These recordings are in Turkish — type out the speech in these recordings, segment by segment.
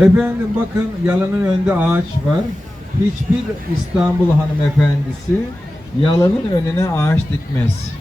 Efendim bakın yalanın önünde ağaç var. Hiçbir İstanbul hanımefendisi yalanın önüne ağaç dikmez.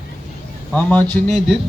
Amacı nedir?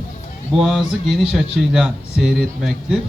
Boğazı geniş açıyla seyretmektir.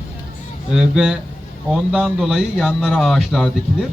Ee, ve ondan dolayı yanlara ağaçlar dikilir.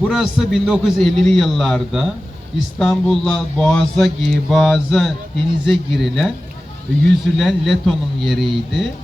Burası 1950'li yıllarda İstanbul'la Boğaz'a, Boğaz'a denize girilen, yüzülen Leto'nun yeriydi.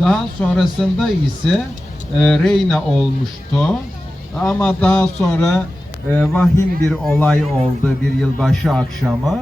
Daha sonrasında ise e, Reyna olmuştu. Ama daha sonra e, vahim bir olay oldu bir yılbaşı akşamı.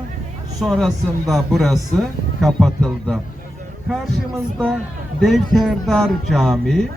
Sonrasında burası kapatıldı. Karşımızda Devterdar Camii.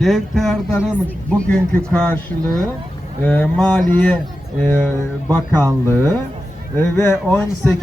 Devterdar'ın bugünkü karşılığı e, Maliye e, Bakanlığı e, ve 18.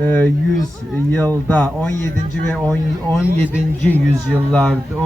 e, yüzyılda 17. ve 10 17. yüzyıllarda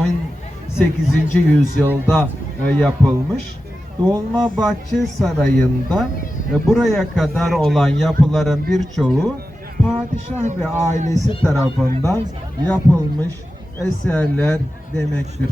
18. yüzyılda e, yapılmış. Dolmabahçe Sarayı'ndan e, buraya kadar olan yapıların birçoğu padişah ve ailesi tarafından yapılmış eserler demektir.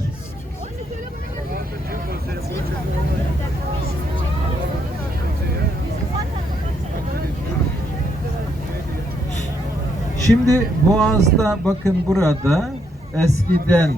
Şimdi Boğaz'da bakın burada eskiden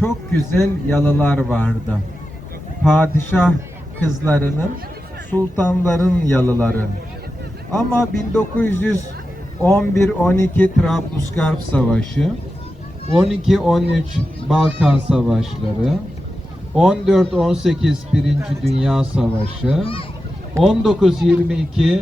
çok güzel yalılar vardı. Padişah kızlarının, sultanların yalıları. Ama 1911-12 Trablusgarp Savaşı, 12-13 Balkan Savaşları, 14-18 Birinci Dünya Savaşı, 19-22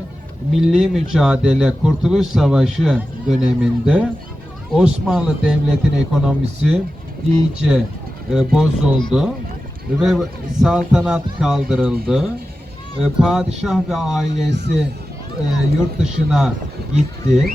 Milli Mücadele Kurtuluş Savaşı döneminde Osmanlı Devleti'nin ekonomisi iyice e, bozuldu ve saltanat kaldırıldı. E, padişah ve ailesi e, yurt dışına gitti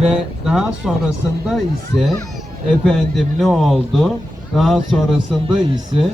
ve daha sonrasında ise efendim ne oldu? Daha sonrasında ise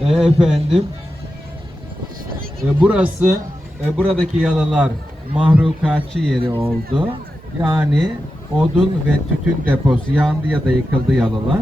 e, efendim e, burası e, buradaki yalılar mahrukatçı yeri oldu. Yani odun ve tütün deposu yandı ya da yıkıldı yalılar.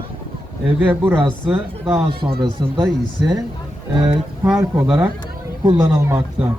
E, ve burası daha sonrasında ise e, park olarak kullanılmakta.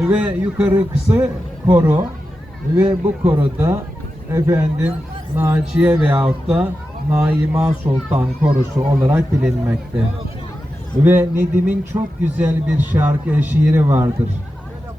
E, ve yukarısı koru ve bu koruda efendim Naciye veyahut da Naima Sultan korusu olarak bilinmekte. Ve Nedim'in çok güzel bir şarkı şiiri vardır.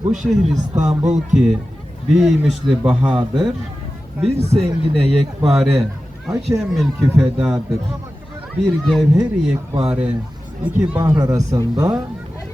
Bu şehir İstanbul ki bir müsli bahadır, bir sengine yekbare, acem mülkü fedadır. Bir gevheri yekbare, iki bahr arasında,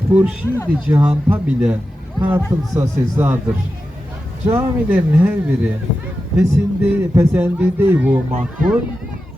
hurşidi cihanta bile tartılsa sezadır. Camilerin her biri pesindi, pesendide bu makbul,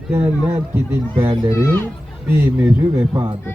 derler ki dilberleri bir mührü vefadır.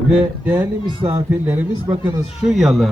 Ve değerli misafirlerimiz bakınız şu yalı,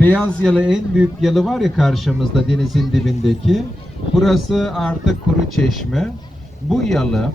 beyaz yalı en büyük yalı var ya karşımızda denizin dibindeki. Burası artık kuru çeşme. Bu yalı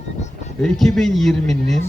e, 2020'nin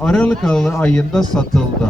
Aralık ayında satıldı.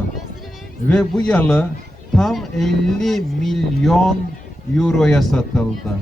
Ve bu yalı tam 50 milyon euroya satıldı.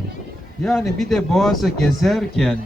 Yani bir de Boğaz'ı gezerken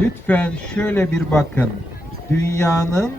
lütfen şöyle bir bakın. Dünyanın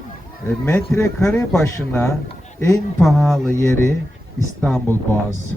e, metrekare başına en pahalı yeri İstanbul Boğazı.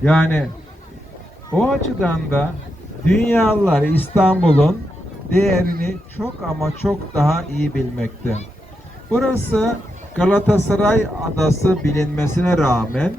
Yani o açıdan da dünyalılar İstanbul'un değerini çok ama çok daha iyi bilmekte. Burası Galatasaray Adası bilinmesine rağmen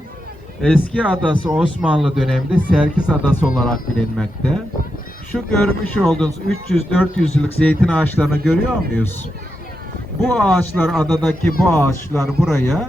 eski adası Osmanlı döneminde Serkis Adası olarak bilinmekte. Şu görmüş olduğunuz 300-400 yıllık zeytin ağaçlarını görüyor muyuz? Bu ağaçlar adadaki bu ağaçlar buraya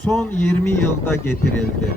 son 20 yılda getirildi.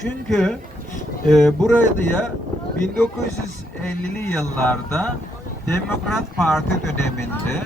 Çünkü e, buraya 1950'li yıllarda Demokrat Parti döneminde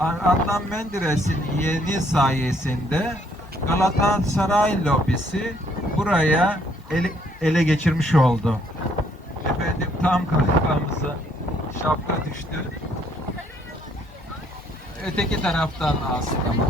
Adnan Menderes'in yeğeni sayesinde Galatasaray lobisi buraya ele, ele geçirmiş oldu. Efendim tam kafamıza şapka düştü. Öteki taraftan alsın ama.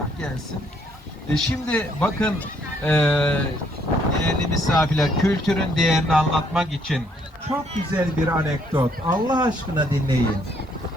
Bak gelsin. E şimdi bakın e, değerli misafirler kültürün değerini anlatmak için çok güzel bir anekdot. Allah aşkına dinleyin.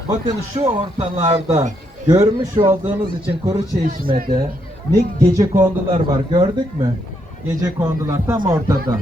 Bakın şu ortalarda Görmüş olduğunuz için Kuru Çeşme'de ne gece kondular var gördük mü? Gece kondular tam ortada.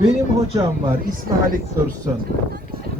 Benim hocam var ismi Halik Dursun.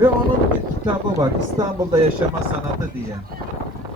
Ve onun bir kitabı var İstanbul'da Yaşama Sanatı diye.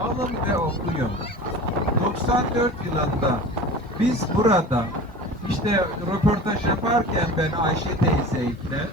Alın ve okuyun. 94 yılında biz burada işte röportaj yaparken ben Ayşe teyzeyle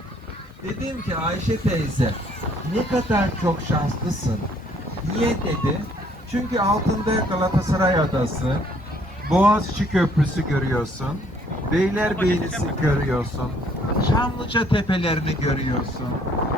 dedim ki Ayşe teyze ne kadar çok şanslısın. Niye dedi? Çünkü altında Galatasaray Adası, Boğaziçi Köprüsü görüyorsun, Beylerbeyi'si görüyorsun, Çamlıca Tepelerini görüyorsun,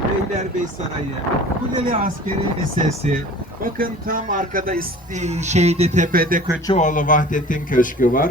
Beylerbeyi Sarayı, Kuleli Askeri Lisesi, bakın tam arkada is- şeyde tepede Köçüoğlu Vahdettin Köşkü var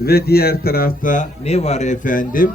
ve diğer tarafta ne var efendim?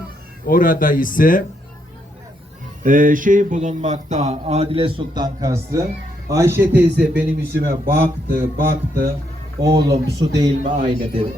Orada ise ee, şey bulunmakta Adile Sultan Kasrı. Ayşe teyze benim yüzüme baktı, baktı. Oğlum su değil mi aynı dedi.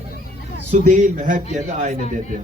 Su değil mi hep yerde aynı dedi.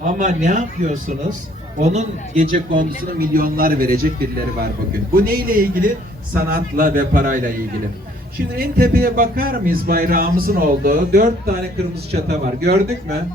Ama ne yapıyorsunuz? Onun gece kondusunu milyonlar verecek birileri var bugün. Bu neyle ilgili? Sanatla ve parayla ilgili. Şimdi en tepeye bakar mıyız bayrağımızın olduğu? Dört tane kırmızı çata var. Gördük mü?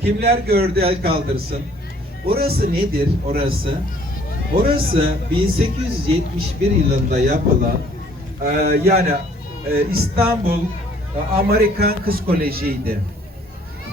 Kimler gördü el kaldırsın. Orası nedir? Orası Orası 1871 yılında yapılan e, yani e, İstanbul e, Amerikan Kız Koleji'ydi.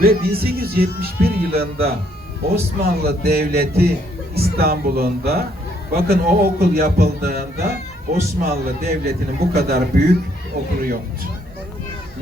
Ve 1871 yılında Osmanlı Devleti İstanbul'unda bakın o okul yapıldığında Osmanlı Devleti'nin bu kadar büyük okulu yoktu.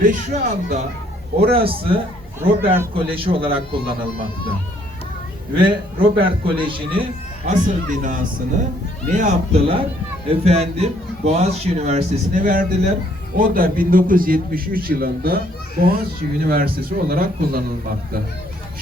Ve şu anda orası Robert Koleji olarak kullanılmakta ve Robert Koleji'ni asıl binasını ne yaptılar? Efendim Boğaziçi Üniversitesi'ne verdiler. O da 1973 yılında Boğaziçi Üniversitesi olarak kullanılmakta.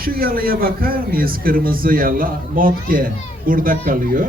Şu yalıya bakar mıyız? Kırmızı yalı. Motke burada kalıyor.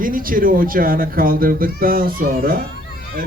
Yeniçeri Ocağı'nı kaldırdıktan sonra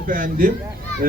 efendim e,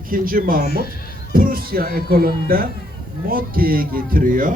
ikinci Mahmut Prusya ekolünden Motke'ye getiriyor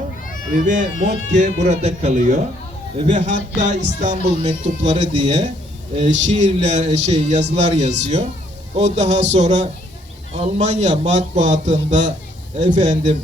E, ve Motke burada kalıyor E, ve hatta İstanbul mektupları diye e, şiirle şey yazılar yazıyor. O daha sonra Almanya matbuatında efendim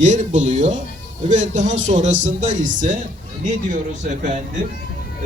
yer buluyor ve daha sonrasında ise ne diyoruz efendim?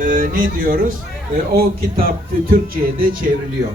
Ee, ne diyoruz? Ee, o kitap Türkçe'ye de çevriliyor.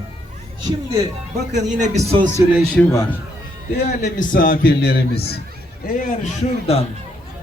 Şimdi bakın yine bir sosyoloji var. Değerli misafirlerimiz, eğer şuradan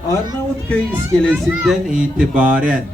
Arnavutköy iskelesinden itibaren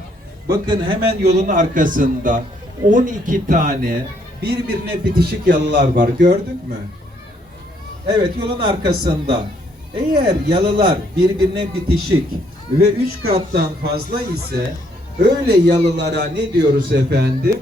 bakın hemen yolun arkasında 12 tane birbirine bitişik yalılar var. Gördük mü? Evet yolun arkasında. Eğer yalılar birbirine bitişik ve üç kattan fazla ise öyle yalılara ne diyoruz efendim?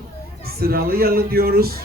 Sıralı yalı diyoruz.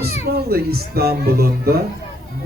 Osmanlı İstanbul'unda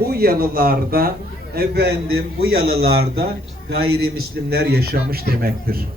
bu yalılarda efendim bu yalılarda gayrimüslimler yaşamış demektir.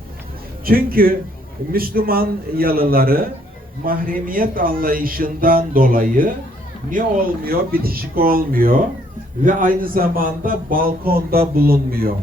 Çünkü Müslüman yalıları mahremiyet anlayışından dolayı ne olmuyor? Bitişik olmuyor ve aynı zamanda balkonda bulunmuyor.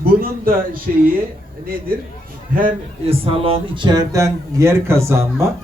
Bunun da şeyi nedir? Hem e, salon içeriden yer kazanmak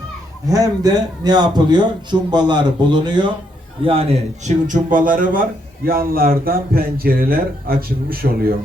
hem de ne yapılıyor? Çumbalar bulunuyor. Yani çumbaları var. Yanlardan pencereler açılmış oluyor.